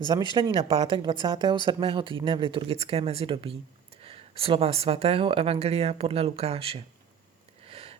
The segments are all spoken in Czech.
Zamyšlení na pátek 27. týdne v liturgické mezidobí. Slova svatého Evangelia podle Lukáše.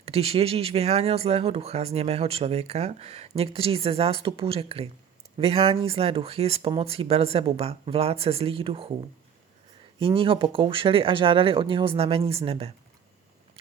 Když Ježíš vyháněl zlého ducha z němého člověka, někteří ze zástupů řekli, vyhání zlé duchy s pomocí Belzebuba, vládce zlých duchů. Jiní ho pokoušeli a žádali od něho znamení z nebe.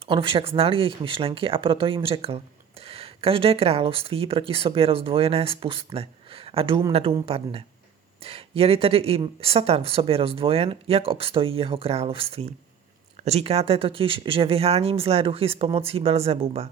On však znal jejich myšlenky a proto jim řekl, každé království proti sobě rozdvojené spustne a dům na dům padne. Je-li tedy i Satan v sobě rozdvojen, jak obstojí jeho království? Říkáte totiž, že vyháním zlé duchy s pomocí Belzebuba.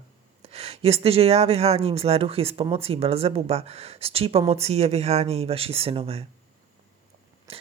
Jestliže já vyháním zlé duchy s pomocí Belzebuba, s čí pomocí je vyhánějí vaši synové?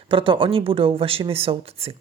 Proto oni budou vašimi soudci.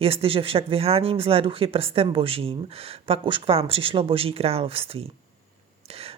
Jestliže však vyháním zlé duchy prstem božím, pak už k vám přišlo boží království.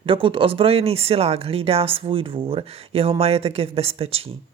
Dokud ozbrojený silák hlídá svůj dvůr, jeho majetek je v bezpečí.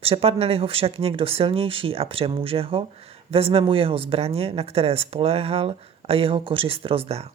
Přepadne-li ho však někdo silnější a přemůže ho, vezme mu jeho zbraně, na které spoléhal a jeho kořist rozdá.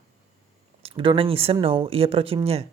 Kdo není se mnou, je proti mně,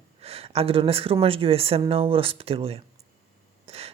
a kdo neschromažďuje se mnou, rozptiluje.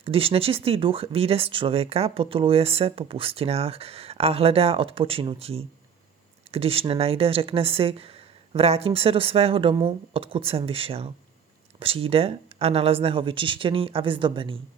Když nečistý duch výjde z člověka, potuluje se po pustinách a hledá odpočinutí. Když nenajde, řekne si, vrátím se do svého domu, odkud jsem vyšel. Přijde a nalezne ho vyčištěný a vyzdobený.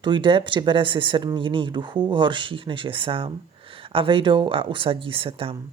Tu jde, přibere si sedm jiných duchů, horších než je sám, a vejdou a usadí se tam.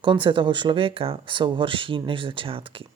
Konce toho člověka jsou horší než začátky.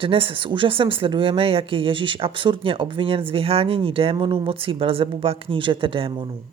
Dnes s úžasem sledujeme, jak je Ježíš absurdně obviněn z vyhánění démonů mocí Belzebuba knížete démonů.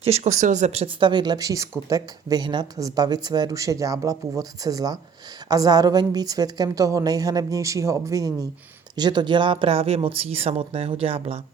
Těžko si lze představit lepší skutek, vyhnat, zbavit své duše ďábla, původce zla a zároveň být svědkem toho nejhanebnějšího obvinění, že to dělá právě mocí samotného ďábla.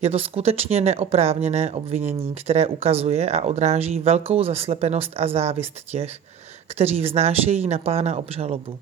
Je to skutečně neoprávněné obvinění, které ukazuje a odráží velkou zaslepenost a závist těch, kteří vznášejí na pána obžalobu.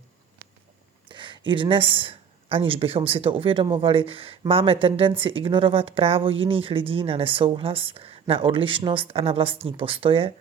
I dnes, aniž bychom si to uvědomovali, máme tendenci ignorovat právo jiných lidí na nesouhlas, na odlišnost a na vlastní postoje,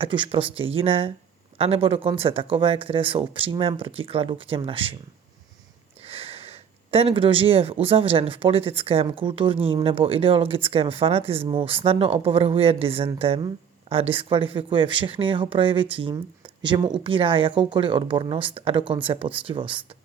ať už prostě jiné, anebo dokonce takové, které jsou v přímém protikladu k těm našim. Ten, kdo žije v uzavřen v politickém, kulturním nebo ideologickém fanatismu, snadno opovrhuje dizentem a diskvalifikuje všechny jeho projevy tím, že mu upírá jakoukoliv odbornost a dokonce poctivost.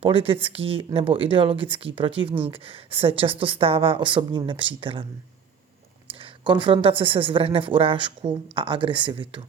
Politický nebo ideologický protivník se často stává osobním nepřítelem. Konfrontace se zvrhne v urážku a agresivitu.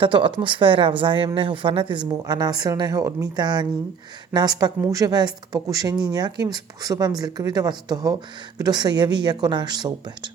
Tato atmosféra vzájemného fanatismu a násilného odmítání nás pak může vést k pokušení nějakým způsobem zlikvidovat toho, kdo se jeví jako náš soupeř.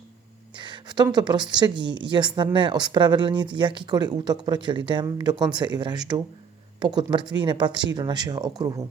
V tomto prostředí je snadné ospravedlnit jakýkoliv útok proti lidem, dokonce i vraždu, pokud mrtví nepatří do našeho okruhu.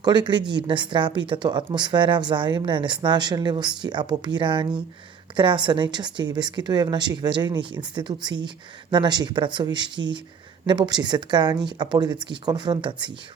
Kolik lidí dnes trápí tato atmosféra vzájemné nesnášenlivosti a popírání, která se nejčastěji vyskytuje v našich veřejných institucích, na našich pracovištích nebo při setkáních a politických konfrontacích.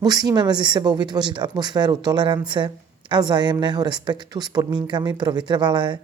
Musíme mezi sebou vytvořit atmosféru tolerance a vzájemného respektu s podmínkami pro vytrvalé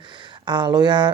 a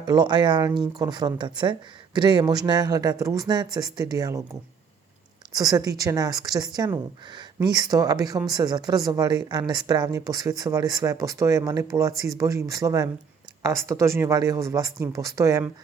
loajální konfrontace, kde je možné hledat různé cesty dialogu. Co se týče nás křesťanů, místo, abychom se zatvrzovali a nesprávně posvěcovali své postoje manipulací s božím slovem a stotožňovali ho s vlastním postojem,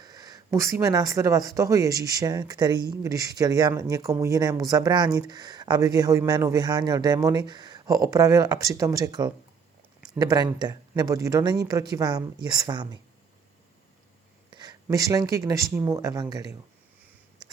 musíme následovat toho Ježíše, který, když chtěl Jan někomu jinému zabránit, aby v jeho jménu vyháněl démony, ho opravil a přitom řekl, nebraňte, neboť kdo není proti vám, je s vámi. Myšlenky k dnešnímu evangeliu.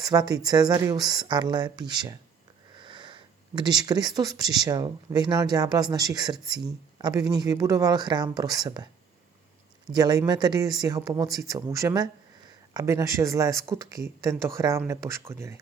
Svatý Cezarius Arle píše, když Kristus přišel, vyhnal ďábla z našich srdcí, aby v nich vybudoval chrám pro sebe. Dělejme tedy s jeho pomocí, co můžeme, aby naše zlé skutky tento chrám nepoškodili.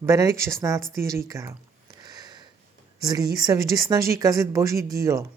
Benedikt XVI. říká, Zlý se vždy snaží kazit boží dílo,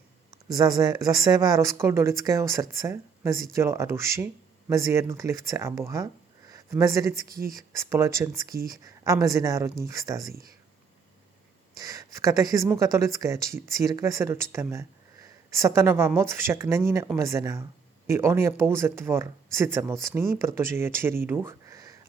Zaze, zasévá rozkol do lidského srdce, mezi tělo a duši, mezi jednotlivce a Boha, v mezilidských, společenských a mezinárodních vztazích. V katechismu katolické církve se dočteme, satanova moc však není neomezená. I on je pouze tvor, sice mocný, protože je čirý duch,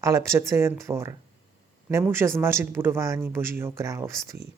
ale přece jen tvor. Nemůže zmařit budování Božího království.